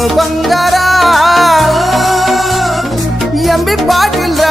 ನಮ್ಮ ಬಂಗಾರ ಎಂಬಿ ಪಾಟೀಲ್ರ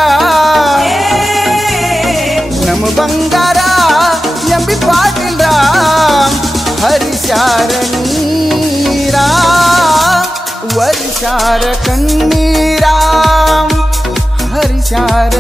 ನಮ್ಮ ಬಂಗಾರ ಎಂಬಿ ಪಾಟೀಲ್ರ ಹರಿಶಾರ ನೀರ ವರ್ಷಾರ ಕಣ್ಣೀರ ಹರಿಶಾರ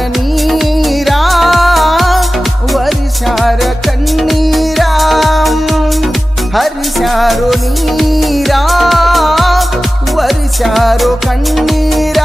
ವರ್ಷಾರೋ ಕಣ್ಣೀರ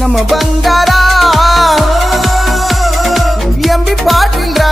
ನಮ್ಮ ಬಂಗಾರ ಎಂಬಿ ಪಾಟೀಲ್ರ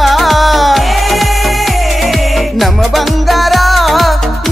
ನಮ್ಮ ಬಂಗಾರ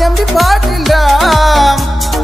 ಎಂಬಿ ಪಾಟೀಲ್ರ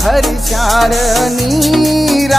ಹರಿಸಾರ ನೀರ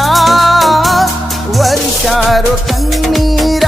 ವರ್ಷಾರೋ ಕಣ್ಣೀರ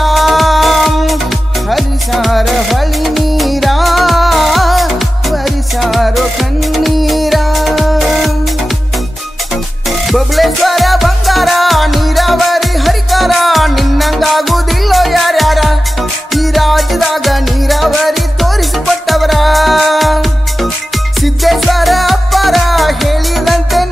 ಹರಿಸಾರ ಹಳಿ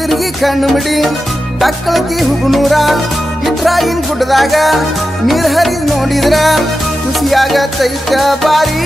ಬಿದ್ದರಿಗೆ ಕಣ್ಣು ಮಿಡಿ ತಕ್ಕಳಕಿ ಹುಗುನೂರ ಇಟ್ರಾಯಿನ್ ಗುಡ್ಡದಾಗ ನೀರ್ ಹರಿ ನೋಡಿದ್ರ ಖುಷಿಯಾಗತೈತ ಬಾರಿ.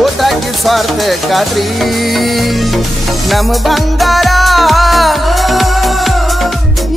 ಓಟಾಕಿ ಸ್ವಾರ್ಥ ಕಾತ್ರಿ ನಮ್ಮ ಬಂಗಾರ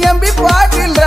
ಎಂಬಿ ಪಾಟಿಲ್ರ.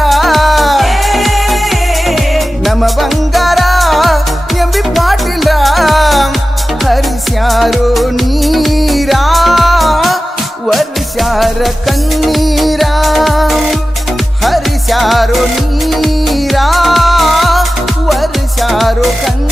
ನಮ್ಮ ಬಂಗಾರ ಎಂಬಿ ಪಾಟಿಲ್ರ. ಹರಿಸ್ಯಾರೋ ನೀರ ವರ್ಷಾರ ಕಣ್ಣೀರ ಹರಿಸ್ಯಾರೋ ನೀರ ವರ್ಷಾರು ಕಣ್ಣೀರ.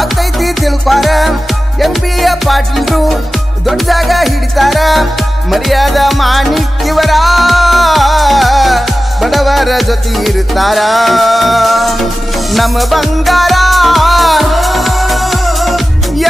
ಆಗ್ತೈತಿ ತಿಳ್ಪಾರ. ಎಂ ಪಿ ಪಾಟೀಲ್ರು ದೊಡ್ಡ ಜಾಗ ಹಿಡಿತಾರ. ಮರ್ಯಾದ ಮಾಣಿಕ್ಯವರ ಬಡವರ ಜೊತೆ ಇರ್ತಾರ. ನಮ್ಮ ಬಂಗಾರ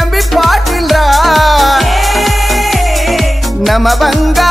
ಎಂ ಬಿ ಪಾಟೀಲ್ರ. ನಮ್ಮ ಬಂಗಾರ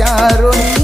ಹರಿಸ್ಯಾರೋ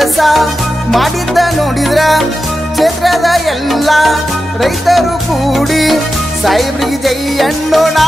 ಕೆಲಸ ಮಾಡಿದ್ದ ನೋಡಿದ್ರ ಕ್ಷೇತ್ರದ ಎಲ್ಲ ರೈತರು ಕೂಡಿ ಸಾಹೇಬ್ರಿಗೆ ಜೈ ಅಣ್ಣೋಣ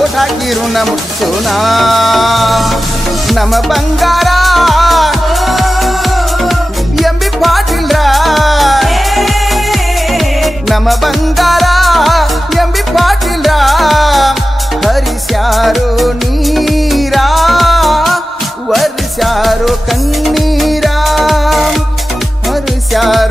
ಓಟ್ ಹಾಕಿರು ಋಣ ನಮ್ಮ ಬಂಗಾರ ಎಂಬಿ ನಮ್ಮ ಬಂಗಾರ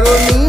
me.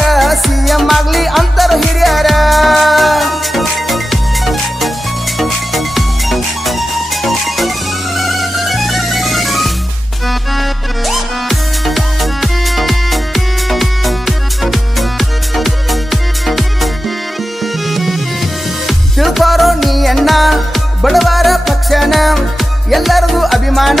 ಎಲ್ಲರದು ಅಭಿಮಾನ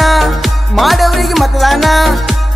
ಮಾಡವರಿಗೆ ಮತದಾನ,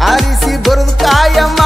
ಆರಿಸಿ ಬರುದು ಕಾಯಮ್ಮ.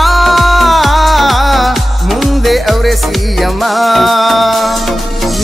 ಮುಂದೆ ಅವರೇ ಸಿಯಮ್ಮ.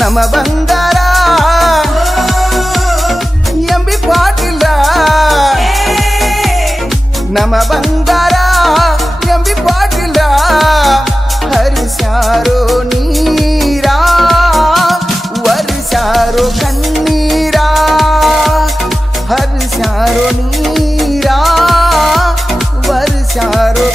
ನಮ ಬಂಗಾರ, ಎಂಬಿ ಪಾಟಿಲ್ಲ ನಮ್ಮ ಬಂಗಾರ, ಎಂಬಿ ಪಾಟಿಲ್ಲ ಹರಿಸಾರೋ ನೀ